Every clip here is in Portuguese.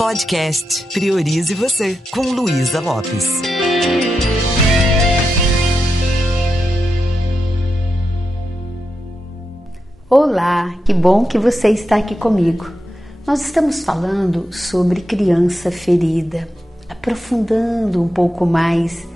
Podcast Priorize Você, com Luísa Lopes. Olá, que bom que você está aqui comigo. Nós estamos falando sobre criança ferida, aprofundando um pouco mais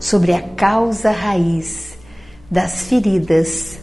sobre a causa raiz das feridas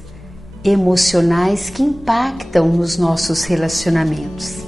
emocionais que impactam nos nossos relacionamentos.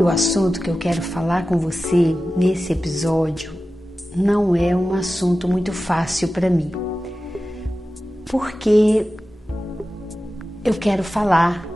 O assunto que eu quero falar com você nesse episódio não é um assunto muito fácil para mim, porque eu quero falar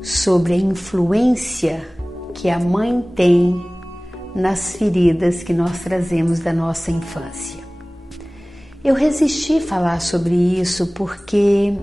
sobre a influência que a mãe tem nas feridas que nós trazemos da nossa infância. Eu resisti falar sobre isso porque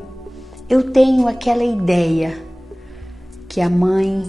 eu tenho aquela ideia que a mãe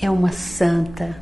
é uma santa,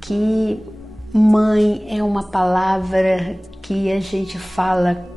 que mãe é uma palavra que a gente fala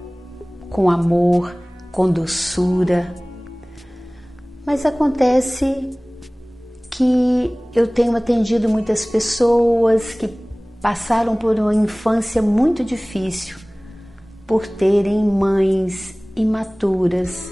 com amor, com doçura. Mas acontece que eu tenho atendido muitas pessoas que passaram por uma infância muito difícil por terem mães imaturas,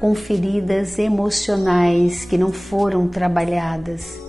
com feridas emocionais que não foram trabalhadas.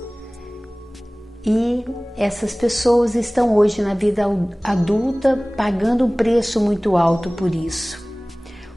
E essas pessoas estão hoje na vida adulta pagando um preço muito alto por isso.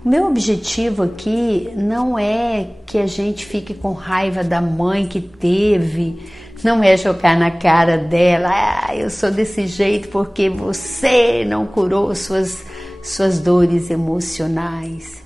O meu objetivo aqui não é que a gente fique com raiva da mãe que teve, não é jogar na cara dela, ah, eu sou desse jeito porque você não curou suas, suas dores emocionais.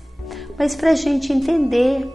Mas para a gente entender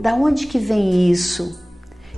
da onde que vem isso,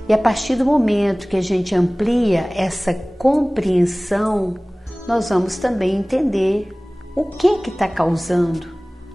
e a partir do momento que a gente amplia essa compreensão, nós vamos também entender o que que está causando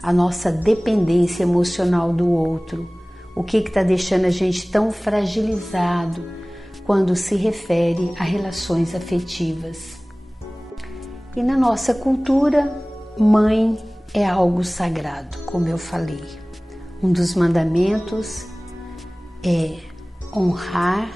a nossa dependência emocional do outro, o que está deixando a gente tão fragilizado quando se refere a relações afetivas. E na nossa cultura, mãe é algo sagrado, como eu falei. Um dos mandamentos é honrar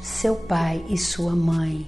seu pai e sua mãe,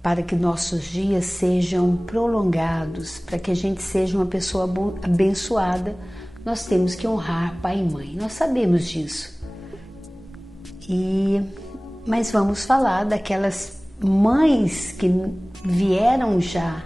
para que nossos dias sejam prolongados, para que a gente seja uma pessoa abençoada, nós temos que honrar pai e mãe. Nós sabemos disso. E mas vamos falar daquelas mães que vieram já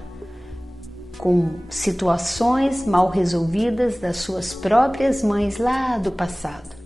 com situações mal resolvidas das suas próprias mães lá do passado.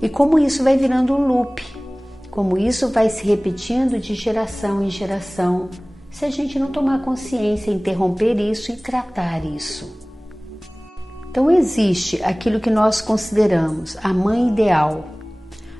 E como isso vai virando um loop, como isso vai se repetindo de geração em geração, se a gente não tomar consciência, interromper isso e tratar isso. Então existe aquilo que nós consideramos a mãe ideal,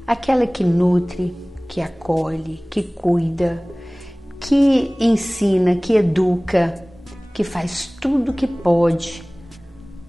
aquela que nutre, que acolhe, que cuida, que ensina, que educa, que faz tudo o que pode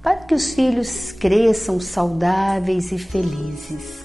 para que os filhos cresçam saudáveis e felizes.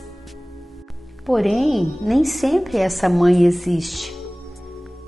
Porém, nem sempre essa mãe existe,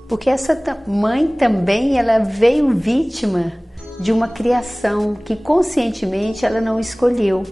porque essa mãe também ela veio vítima de uma criação que conscientemente ela não escolheu.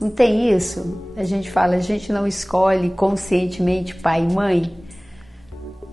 Não tem isso? A gente fala, a gente não escolhe conscientemente pai e mãe.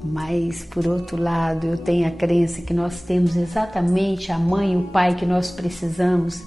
Mas, por outro lado, eu tenho a crença que nós temos exatamente a mãe e o pai que nós precisamos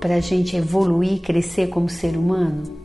para a gente evoluir, crescer como ser humano?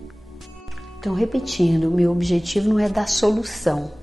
Então, repetindo, meu objetivo não é dar solução,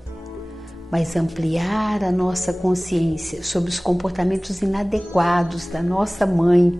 mas ampliar a nossa consciência sobre os comportamentos inadequados da nossa mãe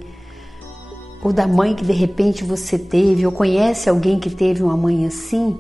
ou da mãe que de repente você teve ou conhece alguém que teve uma mãe assim,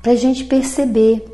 para a gente perceber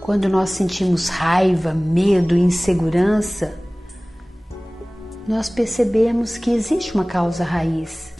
quando nós sentimos raiva, medo, insegurança, nós percebemos que existe uma causa raiz.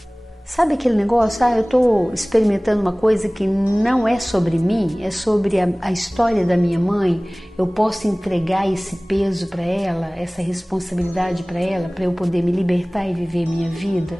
Sabe aquele negócio? Ah, eu estou experimentando uma coisa que não é sobre mim, é sobre a, a história da minha mãe. Eu posso entregar esse peso para ela, essa responsabilidade para ela, para eu poder me libertar e viver minha vida.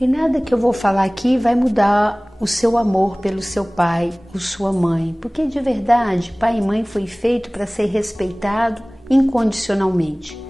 E nada que eu vou falar aqui vai mudar o seu amor pelo seu pai ou sua mãe, porque de verdade, pai e mãe foi feito para ser respeitado incondicionalmente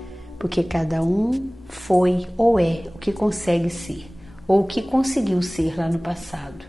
porque cada um foi ou é o que consegue ser, ou o que conseguiu ser lá no passado.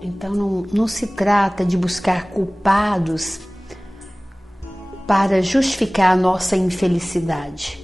Então não, não se trata de buscar culpados para justificar a nossa infelicidade.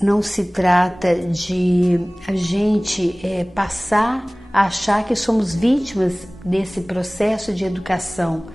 Não se trata de a gente é, passar a achar que somos vítimas desse processo de educação,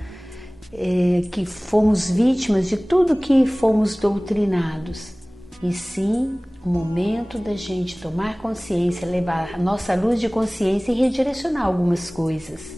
é, que fomos vítimas de tudo que fomos doutrinados, e sim o momento da gente tomar consciência, levar a nossa luz de consciência e redirecionar algumas coisas.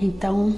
Então,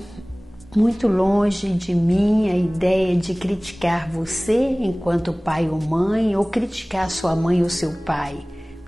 muito longe de mim a ideia de criticar você enquanto pai ou mãe, ou criticar sua mãe ou seu pai,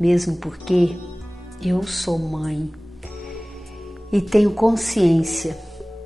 mesmo porque eu sou mãe e tenho consciência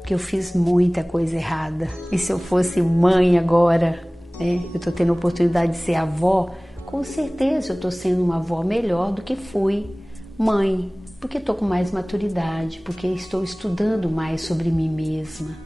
que eu fiz muita coisa errada. E se eu fosse mãe agora, né, eu estou tendo a oportunidade de ser avó, com certeza eu estou sendo uma avó melhor do que fui mãe, porque estou com mais maturidade, porque estou estudando mais sobre mim mesma.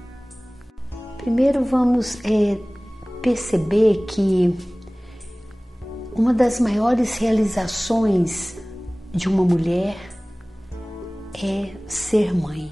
Primeiro vamos é, perceber que uma das maiores realizações de uma mulher é ser mãe.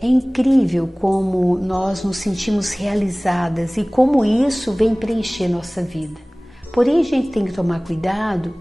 É incrível como nós nos sentimos realizadas e como isso vem preencher nossa vida. Porém, a gente tem que tomar cuidado,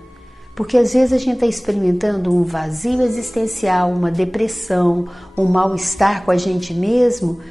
porque às vezes a gente está experimentando um vazio existencial, uma depressão, um mal-estar com a gente mesmo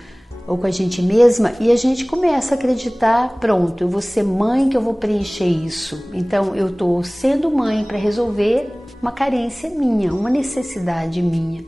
ou com a gente mesma e a gente começa a acreditar: pronto, eu vou ser mãe que eu vou preencher isso. Então, eu estou sendo mãe para resolver uma carência minha, uma necessidade minha.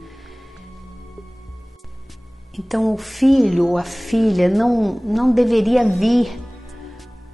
Então, o filho ou a filha não, não deveria vir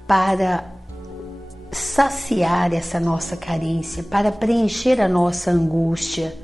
para saciar essa nossa carência, para preencher a nossa angústia.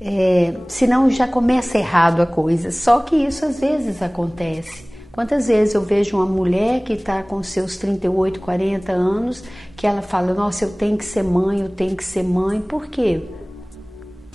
É, senão já começa errado a coisa. Só que isso às vezes acontece. Quantas vezes eu vejo uma mulher que está com seus 38, 40 anos, que ela fala: Nossa, eu tenho que ser mãe, eu tenho que ser mãe. Por quê?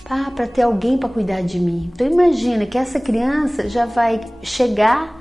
Ah, para ter alguém para cuidar de mim. Então imagina que essa criança já vai chegar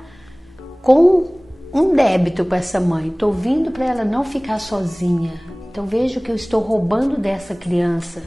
com um débito com essa mãe. Estou vindo para ela não ficar sozinha. Então vejo que eu estou roubando dessa criança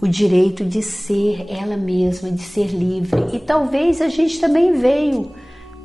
o direito de ser ela mesma, de ser livre. E talvez a gente também veio,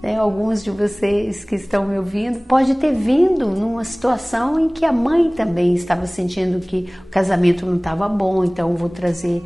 né, alguns de vocês que estão me ouvindo, pode ter vindo numa situação em que a mãe também estava sentindo que o casamento não estava bom, então vou trazer,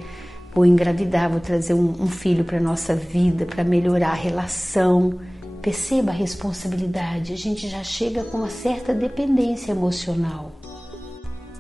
vou engravidar, vou trazer um, um filho para nossa vida, para melhorar a relação. Perceba a responsabilidade, a gente já chega com uma certa dependência emocional.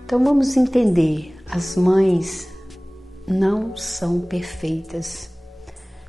Então vamos entender: as mães não são perfeitas,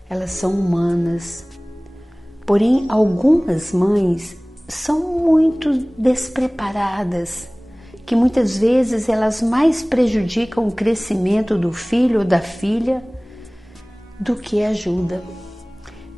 elas são humanas. Porém, algumas mães são muito despreparadas, que muitas vezes elas mais prejudicam o crescimento do filho ou da filha do que ajuda.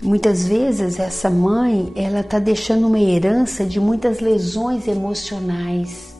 Muitas vezes essa mãe, ela está deixando uma herança de muitas lesões emocionais.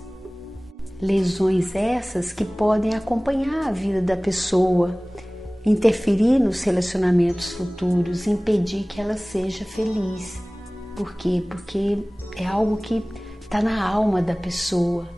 Lesões essas que podem acompanhar a vida da pessoa, interferir nos relacionamentos futuros, impedir que ela seja feliz. Por quê? Porque é algo que está na alma da pessoa.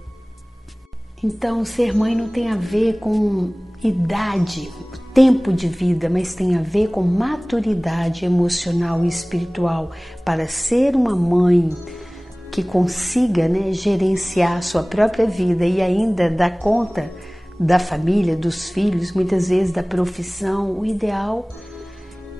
Então, ser mãe não tem a ver com idade, tempo de vida, mas tem a ver com maturidade emocional e espiritual para ser uma mãe que consiga né, gerenciar a sua própria vida e ainda dar conta da família, dos filhos, muitas vezes da profissão. O ideal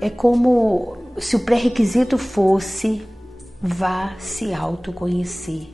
é como se o pré-requisito fosse vá se autoconhecer,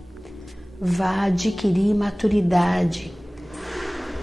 vá adquirir maturidade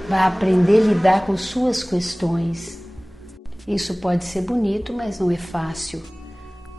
vai aprender a lidar com suas questões. Isso pode ser bonito, mas não é fácil,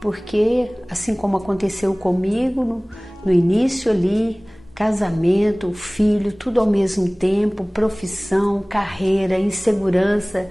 porque assim como aconteceu comigo no, no início ali, casamento, filho, tudo ao mesmo tempo, profissão, carreira, insegurança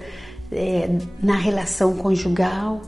é, na relação conjugal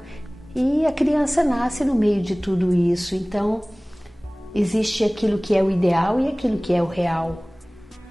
e a criança nasce no meio de tudo isso. Então existe aquilo que é o ideal e aquilo que é o real.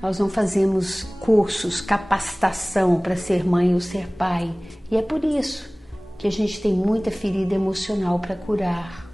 Nós não fazemos cursos, capacitação para ser mãe ou ser pai. E é por isso que a gente tem muita ferida emocional para curar.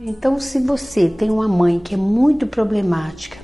Então, se você tem uma mãe que é muito problemática,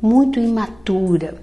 muito imatura,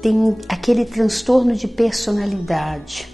tem aquele transtorno de personalidade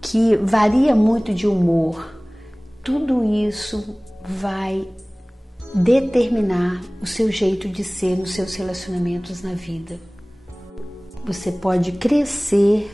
que varia muito de humor. Tudo isso vai determinar o seu jeito de ser nos seus relacionamentos na vida. Você pode crescer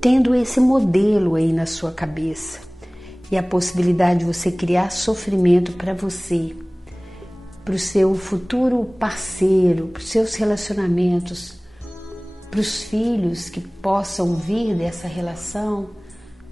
tendo esse modelo aí na sua cabeça e a possibilidade de você criar sofrimento para você, para o seu futuro parceiro, para os seus relacionamentos, para os filhos que possam vir dessa relação,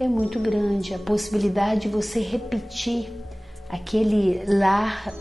é muito grande. A possibilidade de você repetir aquele lar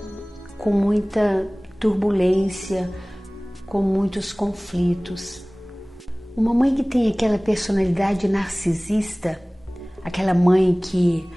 com muita turbulência, com muitos conflitos. Uma mãe que tem aquela personalidade narcisista, aquela mãe que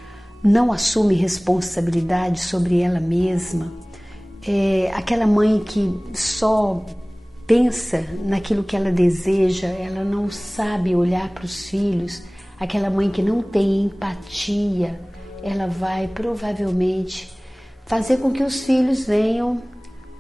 não assume responsabilidade sobre ela mesma, é aquela mãe que só pensa naquilo que ela deseja, ela não sabe olhar para os filhos, aquela mãe que não tem empatia, ela vai provavelmente fazer com que os filhos venham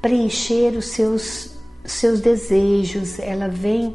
preencher os seus, seus desejos, ela vem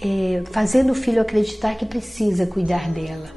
é, fazendo o filho acreditar que precisa cuidar dela.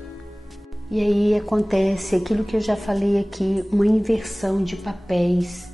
E aí acontece aquilo que eu já falei aqui, uma inversão de papéis.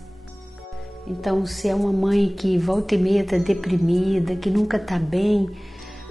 Então, se é uma mãe que volta e meia está deprimida, que nunca está bem,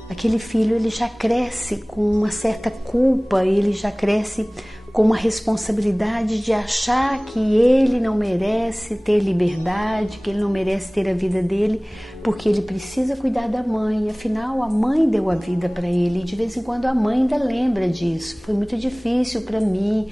aquele filho ele já cresce com uma certa culpa, ele já cresce com uma responsabilidade de achar que ele não merece ter liberdade, que ele não merece ter a vida dele, porque ele precisa cuidar da mãe. Afinal, a mãe deu a vida para ele e de vez em quando a mãe ainda lembra disso. Foi muito difícil para mim,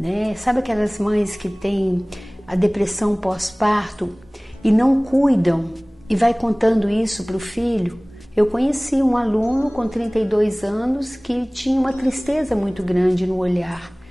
né? Sabe aquelas mães que têm a depressão pós-parto e não cuidam e vai contando isso para o filho? Eu conheci um aluno com 32 anos que tinha uma tristeza muito grande no olhar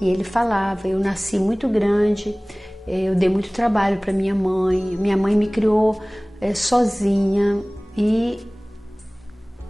e ele falava: Eu nasci muito grande, eh, eu dei muito trabalho para minha mãe, minha mãe me criou é, sozinha e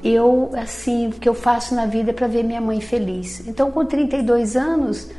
eu, assim, o que eu faço na vida é para ver minha mãe feliz. Então, com 32 anos,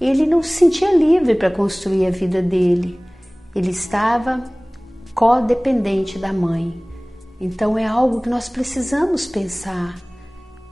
ele não se sentia livre para construir a vida dele. Ele estava codependente da mãe. Então, é algo que nós precisamos pensar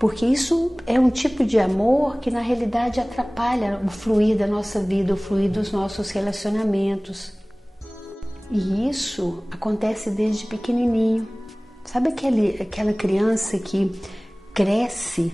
porque isso é um tipo de amor que na realidade atrapalha o fluir da nossa vida, o fluir dos nossos relacionamentos. E isso acontece desde pequenininho. Sabe aquele, aquela criança que cresce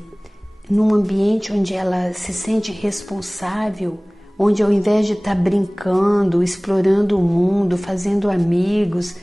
num ambiente onde ela se sente responsável, onde ao invés de estar tá brincando, explorando o mundo, fazendo amigos,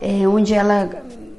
é, onde ela,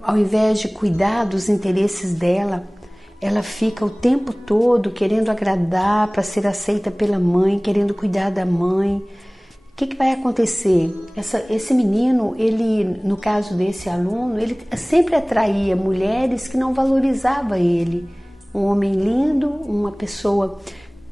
ao invés de cuidar dos interesses dela, ela fica o tempo todo querendo agradar para ser aceita pela mãe, querendo cuidar da mãe. O que, que vai acontecer? Essa, esse menino, ele, no caso desse aluno, ele sempre atraía mulheres que não valorizavam ele. Um homem lindo, uma pessoa,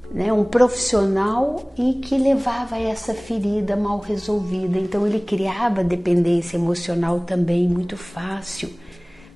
né, um profissional e que levava essa ferida mal resolvida. Então ele criava dependência emocional também muito fácil,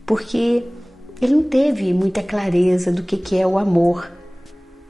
porque ele não teve muita clareza do que, que é o amor.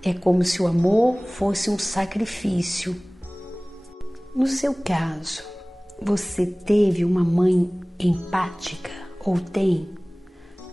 É como se o amor fosse um sacrifício. No seu caso, você teve uma mãe empática ou tem?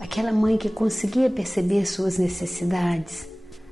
Aquela mãe que conseguia perceber suas necessidades?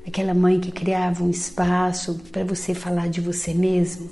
Aquela mãe que criava um espaço para você falar de você mesmo?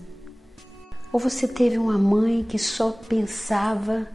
Ou você teve uma mãe que só pensava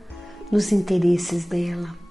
nos interesses dela?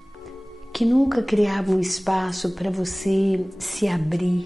Que nunca criava um espaço para você se abrir,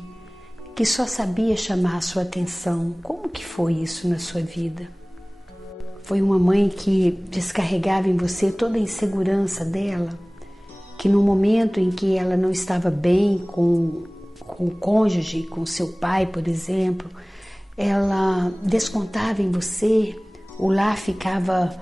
que só sabia chamar a sua atenção. Como que foi isso na sua vida? Foi uma mãe que descarregava em você toda a insegurança dela, que no momento em que ela não estava bem com, com o cônjuge, com seu pai, por exemplo, ela descontava em você, o lar ficava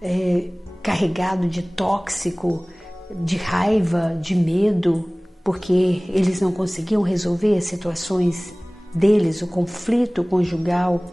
é, carregado de tóxico, de raiva, de medo, porque eles não conseguiam resolver as situações deles, o conflito conjugal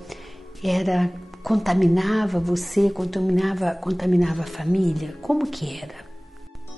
era contaminava você, contaminava, contaminava a família. Como que era?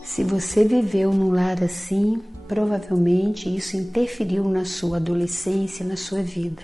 Se você viveu num lar assim, provavelmente isso interferiu na sua adolescência, na sua vida.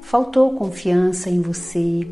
Faltou confiança em você.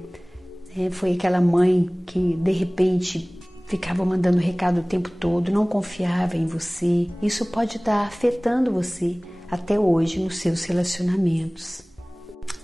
Né? Foi aquela mãe que de repente ficava mandando recado o tempo todo, não confiava em você. Isso pode estar afetando você até hoje nos seus relacionamentos.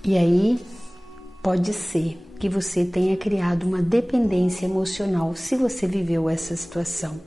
E aí pode ser que você tenha criado uma dependência emocional se você viveu essa situação,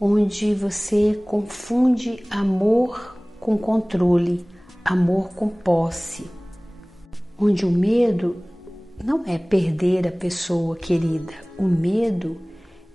onde você confunde amor com controle, amor com posse, onde o medo não é perder a pessoa querida, o medo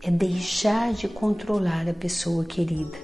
é deixar de controlar a pessoa querida,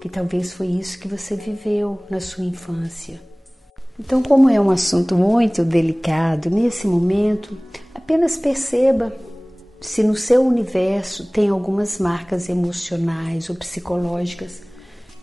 que talvez foi isso que você viveu na sua infância. Então, como é um assunto muito delicado, nesse momento, apenas perceba se no seu universo tem algumas marcas emocionais ou psicológicas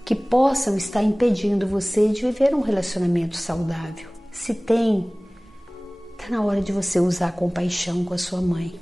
que possam estar impedindo você de viver um relacionamento saudável. Se tem, está na hora de você usar compaixão com a sua mãe.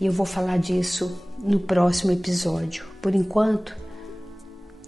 E eu vou falar disso no próximo episódio. Por enquanto,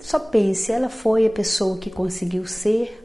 só pense, ela foi a pessoa que conseguiu ser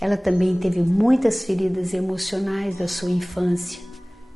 ela também teve muitas feridas emocionais da sua infância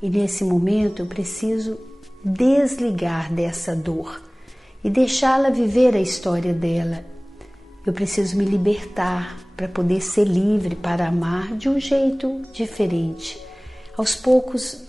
e nesse momento eu preciso desligar dessa dor e deixá-la viver a história dela. Eu preciso me libertar para poder ser livre para amar de um jeito diferente. Aos poucos,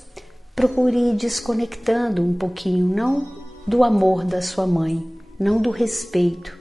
procure ir desconectando um pouquinho, não do amor da sua mãe, não do respeito,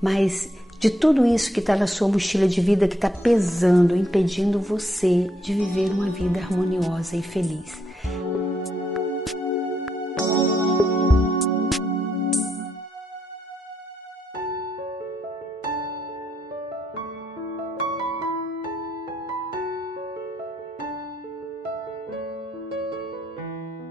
mas de tudo isso que está na sua mochila de vida que está pesando, impedindo você de viver uma vida harmoniosa e feliz.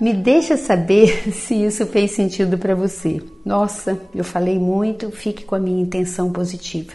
Me deixa saber se isso fez sentido para você. Nossa, eu falei muito, fique com a minha intenção positiva.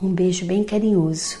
Um beijo bem carinhoso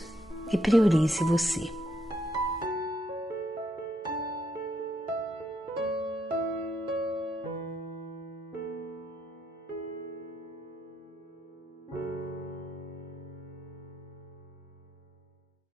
e priorize você.